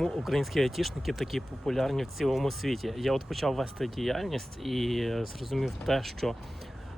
Чому Українські айтішники такі популярні в цілому світі. Я от почав вести діяльність і зрозумів те, що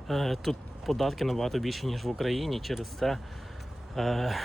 е, тут податки набагато більші, ніж в Україні. Через це е,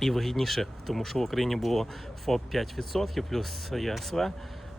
і вигідніше, тому що в Україні було ФОП 5% плюс ЄСВ.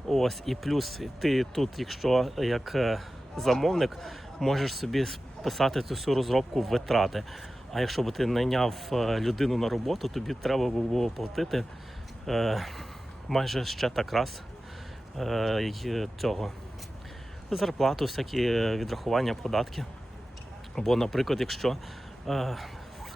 Ось і плюс ти тут, якщо як е, замовник, можеш собі списати цю всю розробку витрати. А якщо б ти найняв е, людину на роботу, тобі треба було платити майже ще так раз е, цього зарплату, всякі відрахування, податки. Бо, наприклад, якщо е,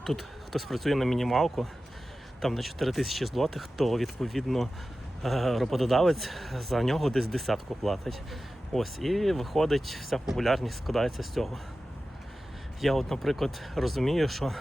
тут хтось працює на мінімалку, там на 4 тисячі злотих, то відповідно е, роботодавець за нього десь десятку платить. Ось, і виходить, вся популярність складається з цього. Я, от, наприклад, розумію, що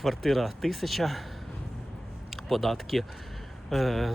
квартира тисяча, податки е,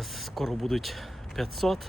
скоро будуть 500,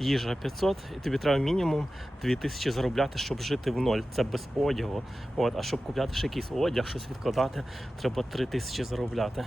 їжа 500, і тобі треба мінімум 2000 заробляти, щоб жити в ноль. Це без одягу. От, а щоб купляти ще якийсь одяг, щось відкладати, треба 3000 заробляти.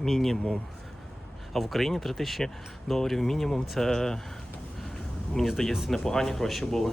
Мінімум. А в Україні 3000 доларів мінімум це, мені здається, непогані гроші були.